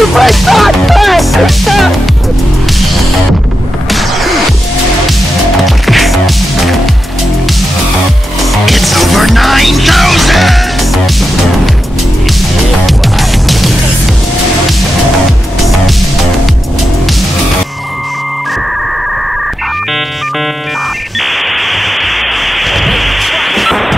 the brakes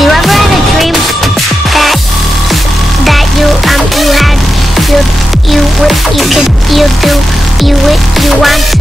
you ever had a dream that that you um you had you you you could you do you you want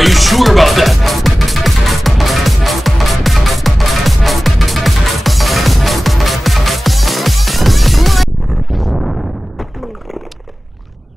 Are you sure about that?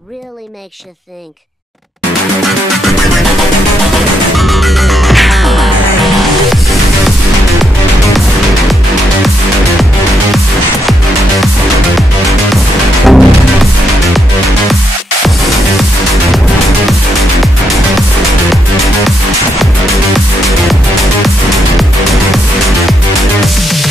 really makes you think.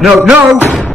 No, no!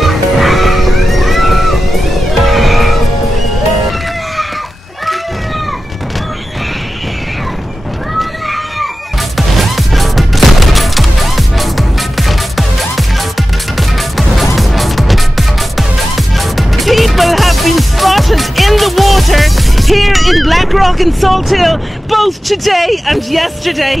Spotted in the water here in Blackrock and Salt Hill both today and yesterday.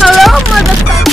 Hello, motherfucker.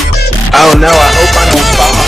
Oh no, I hope I don't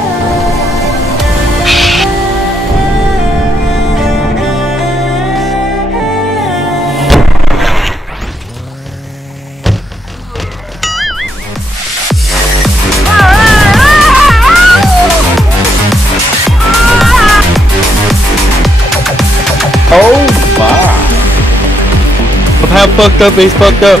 how fucked up he's fucked up.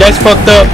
That's fucked up.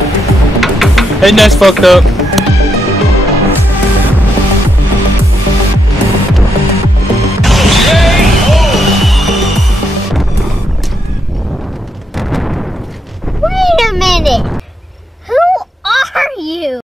And that's fucked up.